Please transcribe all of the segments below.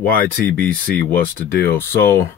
YTBC, what's the deal? So,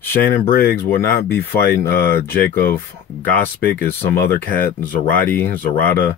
Shannon Briggs will not be fighting uh, Jacob Gospic as some other cat, Zarate, Zarata.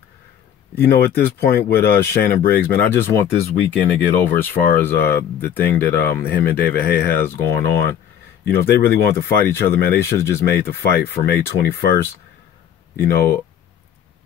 You know, at this point with uh, Shannon Briggs, man, I just want this weekend to get over as far as uh, the thing that um, him and David Haye has going on. You know, if they really want to fight each other, man, they should have just made the fight for May 21st. You know,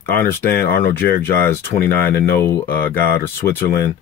I understand Arnold Jai is 29 and no uh, guy of Switzerland.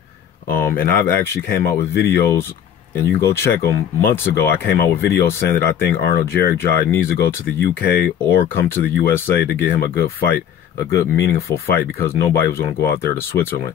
Um, and I've actually came out with videos, and you can go check them. Months ago, I came out with videos saying that I think Arnold Jai needs to go to the UK or come to the USA to get him a good fight, a good meaningful fight, because nobody was going to go out there to Switzerland.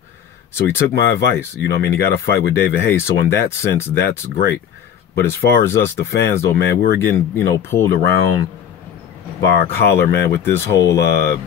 So he took my advice. You know I mean? He got a fight with David Hayes. So in that sense, that's great. But as far as us, the fans, though, man, we were getting, you know, pulled around by our collar, man, with this whole uh,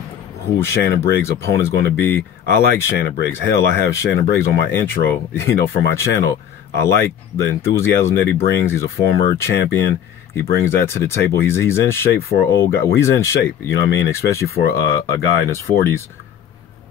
who Shannon Briggs' opponent is going to be. I like Shannon Briggs. Hell, I have Shannon Briggs on my intro, you know, for my channel. I like the enthusiasm that he brings. He's a former champion. He brings that to the table. He's he's in shape for an old guy. Well, he's in shape, you know what I mean? Especially for a, a guy in his 40s.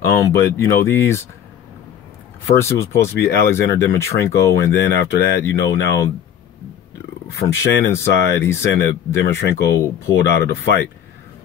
Um, but, you know, these... First, it was supposed to be Alexander Dimitrenko, and then after that, you know, now from Shannon's side, he's saying that Dimitrenko pulled out of the fight.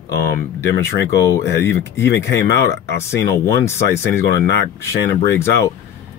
Um, Dimitrenko had even even came out. I seen on one site saying he's going to knock Shannon Briggs out,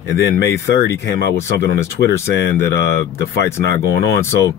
and then May 3rd he came out with something on his Twitter saying that uh, the fight's not going on. So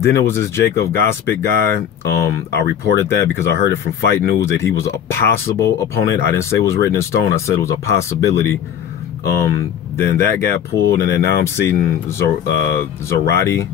then it was this Jacob Gospic guy. Um, I reported that because I heard it from Fight News that he was a possible opponent. I didn't say it was written in stone. I said it was a possibility. Um, then that got pulled, and then now I'm seeing Zor uh, Zarate.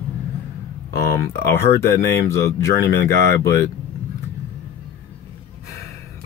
Um, I heard that name's a journeyman guy, but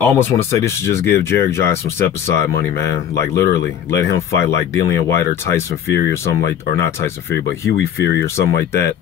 I almost want to say this should just give Gjergjaj some step aside money, man. Like literally, let him fight like Dillian Whyte or Tyson Fury or something like, or not Tyson Fury, but Hughie Fury or something like that.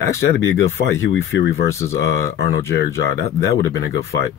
Actually, that'd be a good fight. Hughie Fury versus uh, Arnold Gjergjaj. That that would have been a good fight.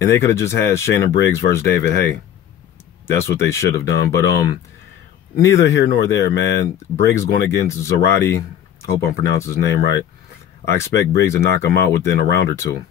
And they could have just had Shannon Briggs versus David Haye. That's what they should have done. But um, neither here nor there, man. Briggs going against Zarate. Hope I'm pronouncing his name right. I expect Briggs to knock him out within a round or two.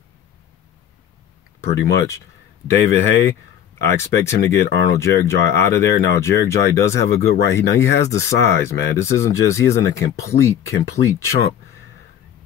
Pretty much. David Haye. I expect him to get Arnold Jai out of there. Now, Jai does have a good right. He now he has the size, man. This isn't just he isn't a complete, complete chump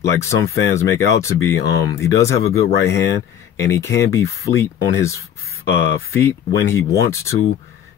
like some fans make out to be. Um, he does have a good right hand, and he can be fleet on his uh, feet when he wants to.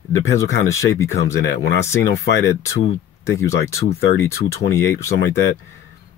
Depends what kind of shape he comes in at. When I seen him fight at two, I think he was like 230, 228 or something like that.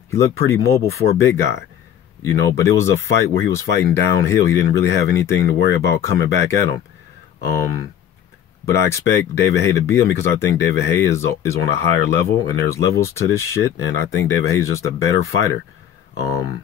He looked pretty mobile for a big guy you know, but it was a fight where he was fighting downhill. He didn't really have anything to worry about coming back at him. Um, but I expect David Haye to beat him because I think David Haye is is on a higher level, and there's levels to this shit, and I think David Haye is just a better fighter. Um,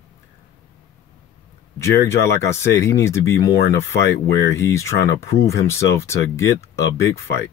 Gjergjaj, like I said, he needs to be more in a fight where he's trying to prove himself to get a big fight.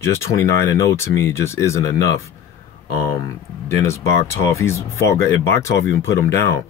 Just 29 and 0 to me just isn't enough. Um, Denis Bakhtov, he's fought, if Bakhtov even put him down,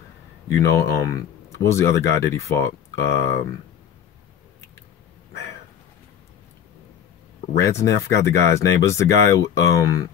you know, um, what was the other guy that he fought? Um, Redzner, I forgot the guy's name, but it's the guy, um,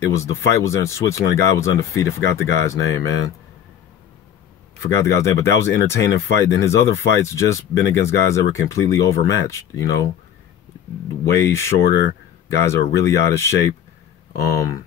it was, the fight was in Switzerland, the guy was undefeated, forgot the guy's name, man. Forgot the guy's name, but that was an entertaining fight. Then his other fights just been against guys that were completely overmatched, you know, way shorter, guys are really out of shape. Um,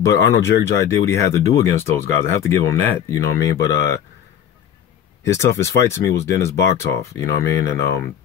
but Arnold Jericho did what he had to do against those guys. I have to give him that, you know what I mean? But uh, his toughest fight to me was Dennis Bakhtov, you know what I mean? And um,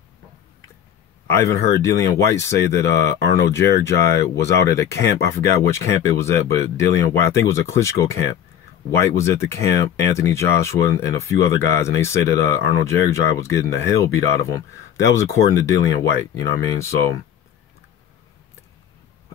I even heard Dillian Whyte say that uh, Arnold Jericho was out at a camp. I forgot which camp it was at, but Dillian Whyte, I think it was a Klitschko camp. Whyte was at the camp, Anthony Joshua, and, and a few other guys, and they say that uh, Arnold Jericho was getting the hell beat out of him. That was according to Dillian Whyte, you know what I mean? So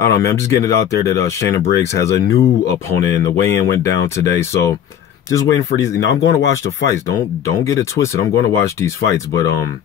I don't know, man. I'm just getting it out there that uh, Shannon Briggs has a new opponent, and the weigh-in went down today. So just waiting for these. You know, I'm going to watch the fights. Don't don't get it twisted. I'm going to watch these fights, but um,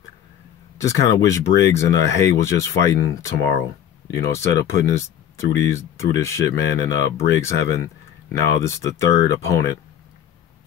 just kind of wish Briggs and uh, Haye was just fighting tomorrow. You know, instead of putting this through these through this shit, man. And uh, Briggs having now this is the third opponent.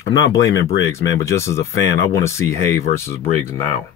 I'm not blaming Briggs, man, but just as a fan, I want to see Haye versus Briggs now.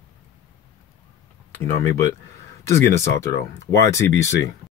You know what I mean? But just getting this out there though. YTBC.